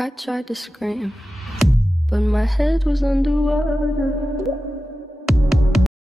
I tried to scream, but my head was underwater.